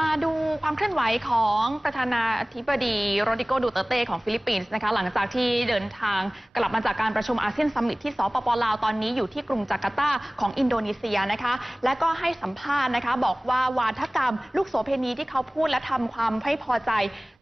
มาดูความเคลื่อนไหวของประธานาธิบดีโรดิโกดูเตเตของฟิลิปปินส์นะคะหลังจากที่เดินทางกลับมาจากการประชุมอาเซียนซัมมิตที่สปปลาวตอนนี้อยู่ที่กรุงจาการ์ตาของอินโดนีเซียนะคะและก็ให้สัมภาษณ์นะคะบอกว่าวาทกรรม ลูกโสเพณีที่เขาพูดและทำความไม่พอใจ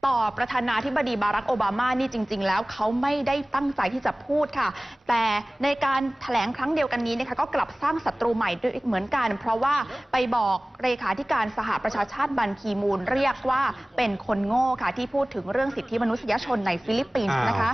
ต่อประธานาธิบดีบารักโอบามานี่จริง ๆ แล้วเขาไม่ได้ตั้งใจที่จะพูดค่ะ แต่ในการแถลงครั้งเดียวกันนี้นะคะก็กลับสร้างศัตรูใหม่ด้วยเหมือนกัน เพราะว่าไปบอกเลขาธิการสหประชาชาติบันคีมูลเรียกว่าเป็นคนโง่ค่ะที่พูดถึงเรื่องสิทธิมนุษยชนในฟิลิปปินส์นะคะ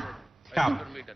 ครับ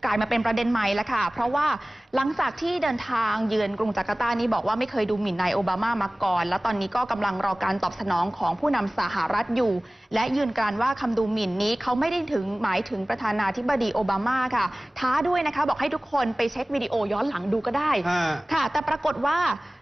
กลายมาเป็นประเด็นใหม่แล้วค่ะ เพราะว่าหลังจากที่เดินทางเยือนกรุงจาการ์ตานี้บอกว่าไม่เคยดูหมิ่นนายโอบามามาก่อน แล้วตอนนี้ก็กำลังรอการตอบสนองของผู้นำสหรัฐอยู่ และยืนการว่าคำดูหมิ่นนี้เขาไม่ได้ถึงหมายถึงประธานาธิบดีโอบามาค่ะ ท้าด้วยนะคะ บอกให้ทุกคนไปเช็ควิดีโอย้อนหลังดูก็ได้ฮะค่ะ แต่ปรากฏว่า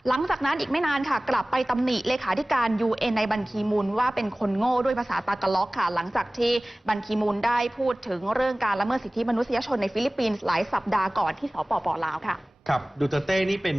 หลังจากนั้นอีกไม่นานค่ะ กลับไปตำหนิเลขาธิการ UN ในบัญคีมูลว่าเป็นคนโง่ด้วยภาษาตากาล็อกค่ะ หลังจากที่บัญคีมูลได้พูดถึงเรื่องการละเมิดสิทธิมนุษยชนในฟิลิปปินส์หลายสัปดาห์ก่อนที่สปปลาวค่ะครับดูเตอร์เต้นี่เป็น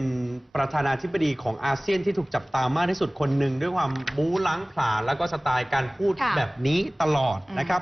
ประธานาธิบดีของอาเซียนที่ถูกจับตามากที่สุดคนหนึ่งด้วยความบู๊ล้างผลาญแล้วก็สไตล์การพูดค่ะแบบนี้ตลอดอืมนะครับ